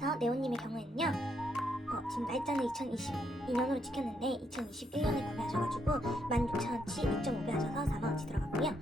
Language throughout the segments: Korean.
그래서 네오님의 경우에는요. 어, 지금 날짜는 2022년으로 찍혔는데 2021년에 구매하셔가지고 16,000원치 2.5배 하셔서 4만원치 들어갔고요.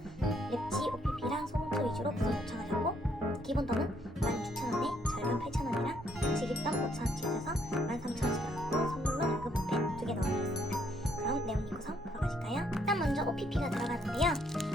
랩지 OPP랑 소금토 위주로 구성 요청하셨고 기본덤은 16,000원에 절반 8,000원이랑 지급덤 5,000원치 하셔서 13,000원치 들어갔고 선물로 연금 펜두개 넣어드렸습니다. 그럼 네오님 구성 보러 가실까요? 일단 먼저 OPP가 들어가는데요.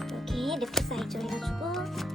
이렇게 랩트 사이즈로 해가지고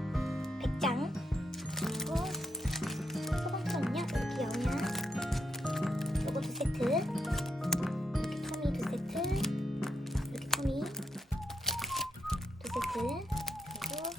그리고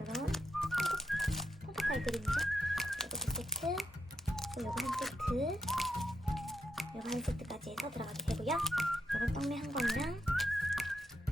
요런 폰토카이 그림이죠 요거 두 세트 그리고 요거 한 세트 요거 한 세트까지 해서 들어가게 되고요 요런 떡메 한 권이랑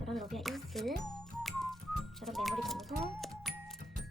요런 로비아 인스 요런 메모리 동송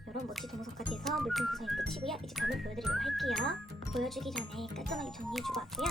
이런 멋진 동선까지 해서 물품 구성이 끝이고요. 이제 덤을 보여드리도록 할게요. 보여주기 전에 깔끔하게 정리해주고 왔고요.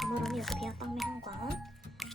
덤으로는 이렇게 베어 빵매 한 권,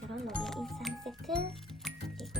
이런 로비아 인스 한 세트, 그리고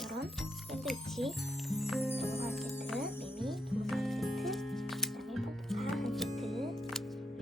이런 샌드위치 요거 한 세트, 동선 한 세트, 그다음에 pompo카 한 세트,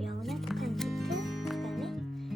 영어는 포카 한 세트, 그다음에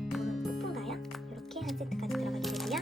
이거는 소품가요? 이렇게 한 세트까지 들어가게 되고요.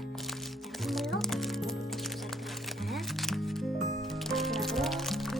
자, 선물로 볼펜 주셔도 됩니다. 그리고